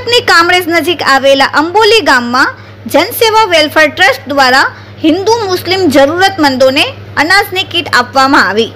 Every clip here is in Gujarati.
સુરતની કામરેજ નજીક આવેલા અંબોલી ગામમાં જનસેવા વેલફેર ટ્રસ્ટ દ્વારા હિન્દુ મુસ્લિમ જરૂરતમંદોને અનાજની કીટ આપવામાં આવી.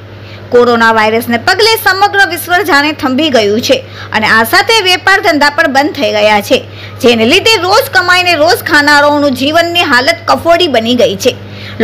કોરોના વાયરસને પગલે સમગ્ર વિશ્વ જાણે થંભી ગયું છે અને આ સાથે વેપાર ધંધા પણ બંધ થઈ ગયા છે, જેને લીધે રોજ કમાઈને રોજ ખાનારાઓનું જીવનની હાલત કફોડી બની ગઈ છે.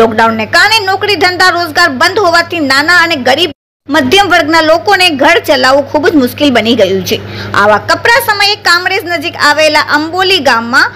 લોકડાઉનને કારણે નોકરી ધંધા રોજગાર બંધ હોવાથી નાના અને ગરીબ મધ્યમ વર્ગના લોકોને ઘર ચલાવવું ખૂબ જ મુશ્કેલ બની ગયું છે. આવા કપરા સમયે કામરેજ નજીક આવેલા અંબોલી ગામમાં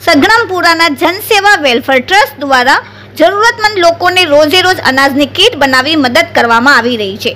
સઘણમપુરાના જનસેવા વેલફેર ટ્રસ્ટ દ્વારા જરૂરતમંદ લોકોને રોજે રોજ અનાજની કીટ બનાવી મદદ કરવામાં આવી રહી છે.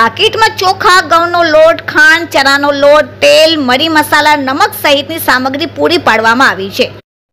આ કીટમાં ચોખા, ઘઉંનો લોટ, ખાંડ, ચણાનો લોટ, તેલ, મરી મસાલા, નમક સહિતની સામગ્રી પૂરી પાડવામાં આવી છે.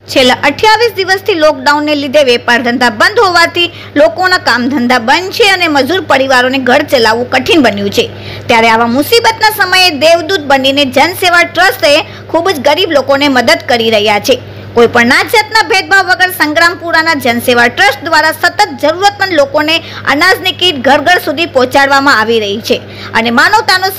છેલ્લા અઠ્યાવીસ દિવસથી લોકડાઉનને લીધે વેપાર ધંધા બંધ હોવાથી લોકોના કામ ધંધા બંધ છે અને મજૂર પરિવારોને ઘર ચલાવવું કઠિન બન્યું છે. ત્યારે આવા મુસીબતના સમયે દેવદૂત બનીને જનસેવા ટ્રસ્ટે ખૂબ જ ગરીબ લોકોને મદદ કરી રહ્યા છે. કોઈ પણ નાત જાતના ભેદભાવ વગર સંગ્રામપુરાના જનસેવા ટ્રસ્ટ દ્વારા સતત જરૂરતમંદ લોકોને અનાજની કીટ ઘર ઘર સુધી પહોંચાડવામાં આવી રહી છે અને માનવતાનો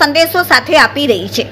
સંદેશો સાથે આપી રહી છે.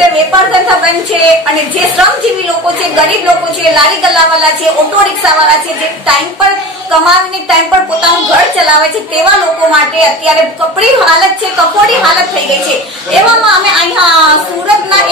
કોરોના વેપાર ધંધા બંધ છે અને જે શ્રમજીવી લોકો છે, ગરીબ લોકો છે, લારી ગલ્લાવાળા છે, ઓટો રિક્ષાવાળા છે, જે ટાઈમ પર કમાવીને, ટાઈમ પર પોતાનું ઘર ચલાવે છે, તેવા લોકો માટે અત્યારે કપડી હાલત છે, કફોડી હાલત થઈ ગઈ છે. એવામાં અમે અહીંયા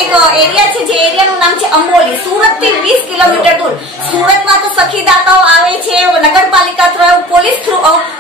એક એરિયા છે, જે એરિયાનું નામ છે અંબોલી સુરતથી વીસ કિલોમીટર દૂર. સુરતમાં તો સખીદાતાઓ આવે છે, નગરપાલિકા થ્રુ, પોલીસ થ્રુ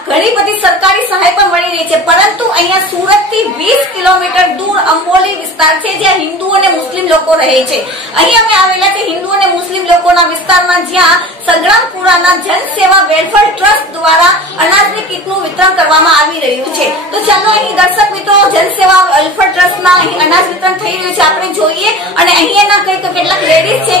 ઘણી બધી સરકારી સહાય પણ મળી રહી છે. પરંતુ અહીંયા સુરતથી વીસ કિલોમીટર દૂર અંબોલી વિસ્તાર છે, જ્યાં હિન્દુ અને મુસ્લિમ લોકો રહે છે. અહીં અમે આવેલા છે હિન્દુ અને મુસ્લિમ લોકોના વિસ્તારમાં, જ્યાં સંગ્રામપુરાના જનસેવા વેલફેર ટ્રસ્ટ દ્વારા અનાજની કીટનું વિતરણ કરવામાં આવી રહ્યું છે. તો ચાલો અહીં દર્શક મિત્રો, જનસેવા વેલફેર ટ્રસ્ટના અહીં અનાજ વિતરણ થઈ રહ્યું છે. આપણે જોઈએ અને અહીંયાના કંઈક કેટલાક લેડીઝ છે,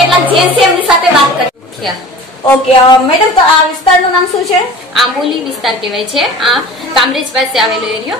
કેટલાક જેન્ટ્સ છે એમની સાથે વાત કરીએ. ઓકે મેડમ તો આ વિસ્તારનું નામ શું છે? આંબોલી વિસ્તાર કહેવાય છે. આ કામરેજ પાસે આવેલો એરિયો.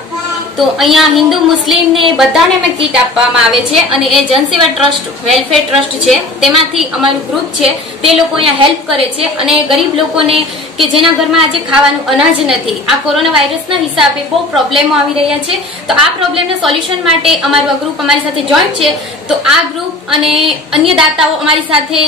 તો અહીંયા હિન્દુ મુસ્લિમ ને બધાને અમે કીટ આપવામાં આવે છે અને એ જનસેવા ટ્રસ્ટ, વેલફેર ટ્રસ્ટ છે. તેમાંથી અમારું ગ્રુપ છે. તે લોકો અહીંયા હેલ્પ કરે છે અને ગરીબ લોકોને કે જેના ઘરમાં આજે ખાવાનું અનાજ નથી. આ કોરોના વાયરસના હિસાબે બહુ પ્રોબ્લેમો આવી રહ્યા છે. તો આ પ્રોબ્લેમના સોલ્યુશન માટે અમારું આ ગ્રુપ અમારી સાથે જોઈન્ટ છે. તો આ ગ્રુપ અને અન્ય દાતાઓ અમારી સાથે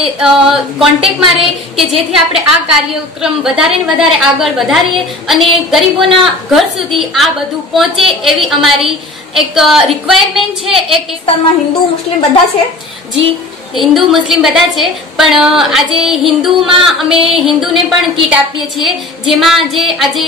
કોન્ટેક્ટમાં રહે કે જેથી આપણે આ કાર્યક્રમ વધારે ને વધારે આગળ વધારીએ અને ગરીબોના ઘર સુધી આ બધું પહોંચે એવી અમારી એક રિક્વાયરમેન્ટ છે. એક વિસ્તારમાં હિન્દુ મુસ્લિમ બધા છે? જી. હિન્દુ, મુસ્લિમ બધા છે, પણ આજે હિન્દુમાં અમે હિન્દુને પણ કીટ આપીએ છીએ, જેમાં જે આજે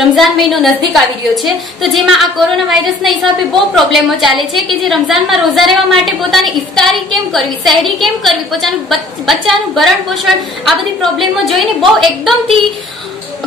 રમઝાન મહિનો નજદીક આવી રહ્યો છે, તો જેમાં આ કોરોના વાયરસના હિસાબે બહુ પ્રોબ્લેમો ચાલે છે કે જે રમઝાનમાં રોઝા રહેવા માટે પોતાની ઇફતારી કેમ કરવી, શહેરી કેમ કરવી, પોતાનું બચ્ચાનું ભરણ પોષણ, આ બધી પ્રોબ્લેમો જોઈને બહુ એકદમથી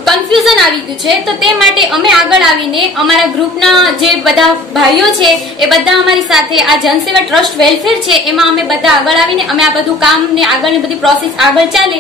કન્ફ્યુઝન આવી ગયું છે, તો તે માટે અમે આગળ આવીને અમારા ગ્રુપના જે બધા ભાઈઓ છે, એ બધા અમારી સાથે આ જનસેવા ટ્રસ્ટ વેલફેર છે, એમાં અમે બધા આગળ આવીને અમે આ બધું કામ ને આગળની બધી પ્રોસેસ આગળ ચાલે,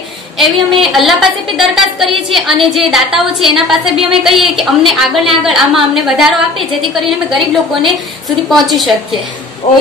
એવી અમે અલ્લાહ પાસે બી દરખાસ્ત કરીએ છીએ અને જે દાતાઓ છે, એના પાસે બી અમે કહીએ કે અમને આગળ ને આગળ આમાં અમને વધારો આપે, જેથી કરીને અમે ગરીબ લોકોને સુધી પહોંચી શકીએ.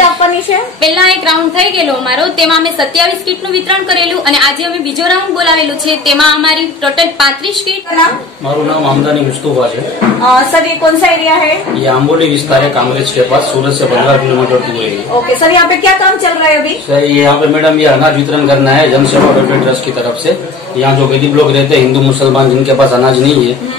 આપવાની છે પહેલા એક રાઉન્ડ થઈ ગયેલો અમારો તેમાં અમે સત્યાવીસ કીટનું વિતરણ કરેલું અને આજે અમે બીજો રાઉન્ડ બોલાવેલું છે તેમાં અમારી ટોટલ પાંત્રીસ કીટ नाम मारू नाम हमदानी मुस्तफा है अ, सर ये कौन सा एरिया है ये आम्बोली विस्तार है कांग्रेस के पास सूरत से पंद्रह किलोमीटर दूर है ये। ओके सर यहाँ पे क्या काम चल रहा है अभी सर ये यहाँ पे मैडम ये अनाज वितरण करना है जन सेवा वेलफेयर ट्रस्ट की तरफ से यहाँ जो गरीब लोग रहते हैं हिंदू मुसलमान जिनके पास अनाज नहीं है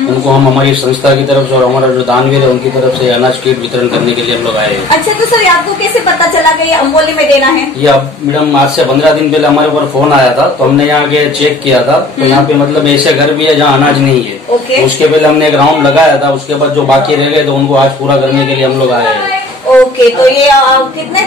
उनको हम हमारी संस्था की तरफ से और हमारा जो दानवीर है उनकी तरफ से अनाज किट वितरण करने के लिए हम लोग आए हैं अच्छा तो सर आपको कैसे पता चला कि ये अम्बोली में देना है? ये मैडम आज से पंद्रह दिन पहले हमारे ऊपर फ़ोन आया था तो हमने यहाँ के चेक किया था तो यहाँ पे मतलब ऐसे घर भी है जहाँ अनाज नहीं है। ओके। उसके पहले हमने एक राउंड लगाया था उसके बाद जो बाकी रह गए तो उनको आज पूरा करने के लिए हम लोग आए हैं। ओके तो ये कितने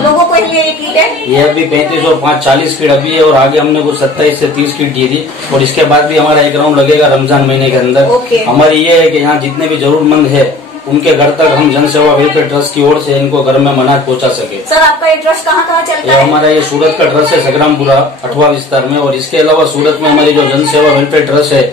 लोगों को लिए ये कीट है? ये अभी पैंतीस और पाँच चालीस फीट अभी है और आगे हमने कुछ सत्ताईस से तीस फीट दी थी और इसके बाद भी हमारा एक राउंड लगेगा रमज़ान महीने के अंदर। ओके। हमारी ये है कि यहाँ जितने भी जरूरतमंद है उनके घर तक हम जन सेवा वेलफेयर ट्रस्ट की ओर से इनको घर में अनाज पहुँचा सके। सर आपका ये ट्रस्ट कहाँ कहाँ चलता है? हमारा ये सूरत का ट्रस्ट है सगरामपुरा अठवा विस्तार में और इसके अलावा सूरत में हमारी जो जन सेवा वेलफेयर ट्रस्ट है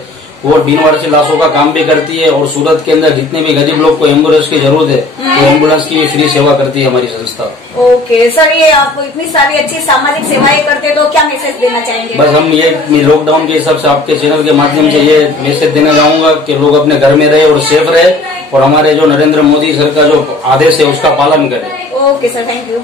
वो बीनवारसी लाशों का काम भी करती है और सूरत के अंदर जितने भी गरीब लोग को एंबुलेंस की ज़रूरत है तो एंबुलेंस की भी फ्री सेवा करती है हमारी संस्था। ओके सर ये आप इतनी सारी अच्छी सामाजिक सेवाएँ करते हैं तो क्या मैसेज देना चाहेंगे? बस हम ये लॉकडाउन के हिसाब से आपके चैनल के माध्यम से ये मैसेज देना चाहूँगा की लोग अपने घर में रहे और सेफ़ रहे। और हमारे जो नरेंद्र मोदी सर का जो आदेश है उसका पालन करें ઓકે સર થેન્ક યુ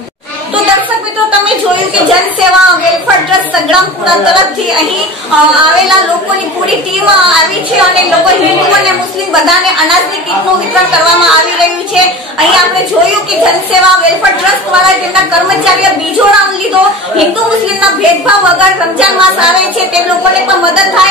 તો દર્શક મિત્રો તમે જોયું કે જનસેવા વેલફેર ટ્રસ્ટ સંગ્રામપુરા તરફથી અહીં અ, આવેલા લોકોની પૂરી ટીમ આવી છે અને લોકો હિન્દુ અને મુસ્લિમ બધાને અનાજની કીટનું વિતરણ કરવામાં આવી રહ્યું છે અહીં આપણે જોયું કે જનસેવા વેલફેર ટ્રસ્ટ દ્વારા તેમના કર્મચારીઓ બીજો રાઉન્ડ લીધો હિન્દુ મુસ્લિમના ભેદભાવ વગર રમજાન માસ આવે છે તે લોકોને પણ મદદ થાય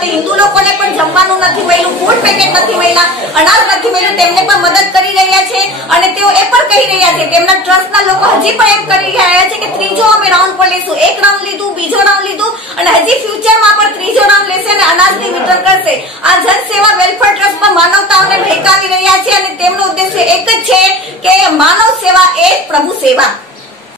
અને હિન્દુ લોકોને પણ જમવાનું નથી મળ્યું ફૂડ પેકેટ નથી મળ્યા, અનાજ નથી મળ્યું, તેમને પણ મદદ કરી રહ્યા છે અને તેઓ એ પણ કહી રહ્યા છે તેમના ટ્રસ્ટના લોકો હજી પણ એમ કરી રહ્યા છે કે ત્રીજો અમે રાઉન્ડ પર લઈશું. એક રાઉન્ડ લીધું, બીજો રાઉન્ડ લીધું અને હજી ફ્યુચરમાં પણ ત્રીજો રાઉન્ડ લેશે અને અનાજની વિતરણ કરશે. આ જનસેવા વેલફેર ટ્રસ્ટમાં માનવતાઓને ભેકાવી રહ્યા છે અને તેમનો ઉદ્દેશ્ય એક જ છે કે માનવ સેવા એ પ્રભુ સેવા.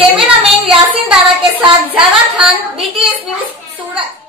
कैमरामैन यासिन दारा के साथ Zara Khan BTS news Surat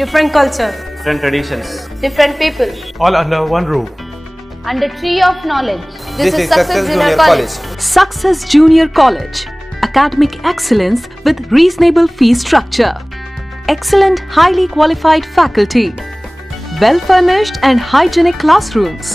different culture, different traditions. different people, all under one roof. under tree of knowledge. This, is Success Junior College. Success Junior College. Academic excellence with reasonable fee structure. Excellent, highly qualified faculty. Well furnished and hygienic classrooms.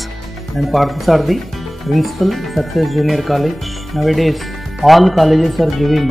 and Parthasarthi, Principal, Success Junior College. Nowadays, all colleges are giving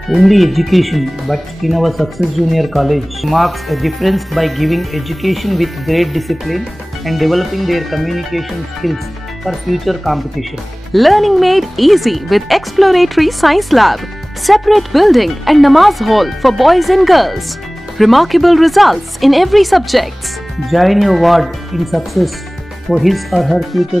only education, but in our Success Junior College marks a difference by giving education with great discipline and developing their communication skills for future competition. Learning made easy with exploratory science lab, separate building and namaz hall for boys and girls. Remarkable results in every subjects. Join your ward in success for his or her future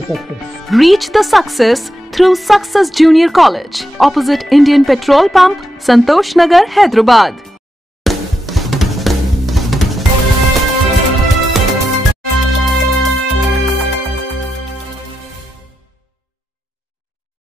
success. Reach the success through Success Junior College, opposite Indian Petrol Pump, Santosh Nagar, Hyderabad.